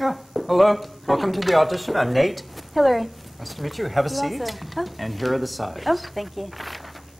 Oh, hello. Welcome to the audition. I'm Nate. Hillary. Nice to meet you. Have a You seat. oh. And here are the sides. Oh, thank you.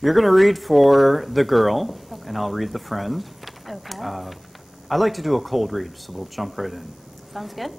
You're going to read for the girl, and I'll read the friend. Okay. Uh, I like to do a cold read, so we'll jump right in. Sounds good.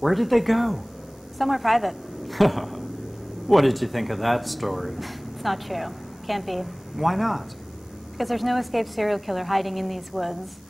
Where did they go? Somewhere private. What did you think of that story? It's not true. Can't be. Why not? Because there's no escaped serial killer hiding in these woods.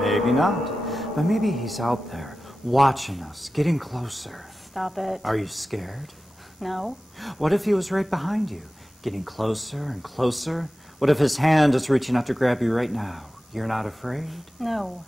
Maybe not. But maybe he's out there, watching us, getting closer. Stop it. Are you scared? No. What if he was right behind you, getting closer and closer? What if his hand is reaching out to grab you right now? You're not afraid? No.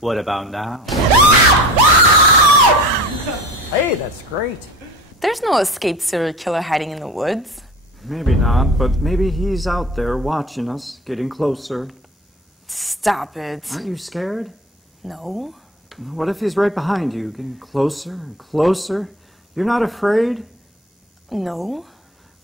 What about now? hey, that's great. There's no escaped serial killer hiding in the woods. Maybe not, but maybe he's out there watching us, getting closer. Stop it. Aren't you scared? No. What if he's right behind you, getting closer and closer? You're not afraid? No.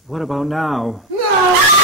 What about now?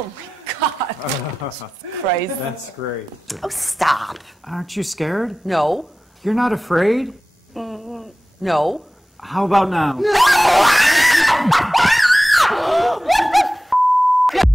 Oh my god. Christ. That's great. Oh, stop. Aren't you scared? No. You're not afraid? Mm, no. How about now?